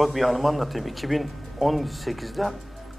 ufak bir anımı anlatayım. 2018'de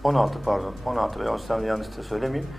16 pardon 16 veya 16 yanlış da söylemeyeyim.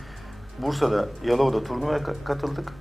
Bursa'da Yalova'da turnuvaya ka- katıldık.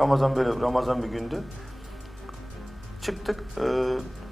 Ramazan böyle Ramazan bir gündü. Çıktık. E,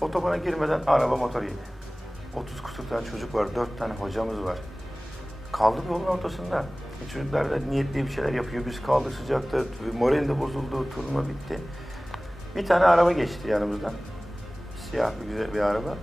otobana girmeden araba motor yedi. 30 kusur tane çocuk var, 4 tane hocamız var. Kaldık yolun ortasında. E, Çocuklar da niyetli bir şeyler yapıyor. Biz kaldık sıcakta. Moralim de bozuldu. Turnuva bitti. Bir tane araba geçti yanımızdan. Siyah bir güzel bir araba.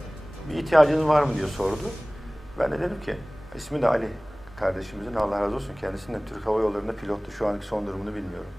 Bir ihtiyacınız var mı diye sordu. Ben de dedim ki, ismi de Ali kardeşimizin Allah razı olsun kendisinden Türk Hava Yolları'nda pilottu. Şu anki son durumunu bilmiyorum.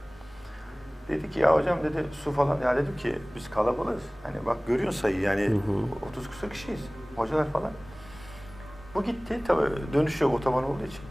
Dedi ki ya hocam dedi su falan. Ya dedim ki biz kalabalığız. Hani bak görüyorsun sayıyı yani 30 küsur kişiyiz. Hocalar falan. Bu gitti tabii dönüş yok otoban olduğu için.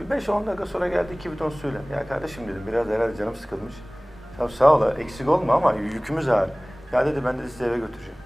Bir 5-10 dakika sonra geldi iki bidon suyla. Ya kardeşim dedim biraz herhalde canım sıkılmış. Tamam sağ ol eksik olma ama yükümüz ağır. Ya dedi ben de sizi eve götüreceğim.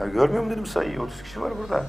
Ya görmüyor musun dedim sayıyı 30 kişi var burada.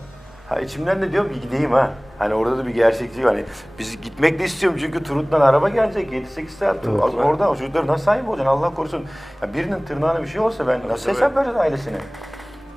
Ha içimden de diyorum ki gideyim ha. Hani orada da bir gerçekçi var. Hani biz gitmek de istiyorum çünkü Turut'tan araba gelecek 7-8 saat. Evet. Az orada o çocuklar nasıl sahip olacaksın Allah korusun. Ya birinin tırnağına bir şey olsa ben nasıl tabii. hesap vereceğim ailesine?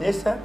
Neyse.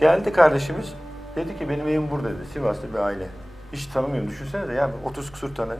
Geldi kardeşimiz. Dedi ki benim evim burada dedi. Sivas'ta bir aile. Hiç tanımıyorum. Düşünsene de ya 30 kusur tane.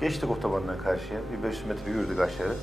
Geçtik otobandan karşıya. Bir 500 metre yürüdük aşağı.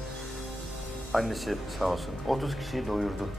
Annesi sağ olsun 30 kişiyi doyurdu.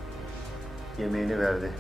Yemeğini verdi.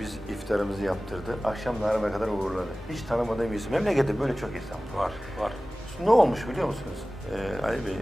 Biz iftarımızı yaptırdı. Akşam narime kadar uğurladı. Hiç tanımadığım isim. Memlekette böyle çok insan var. Var, var. Ne olmuş biliyor musunuz? Ee, Ali Bey, e,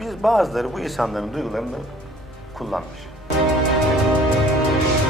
biz bazıları bu insanların duygularını kullanmış.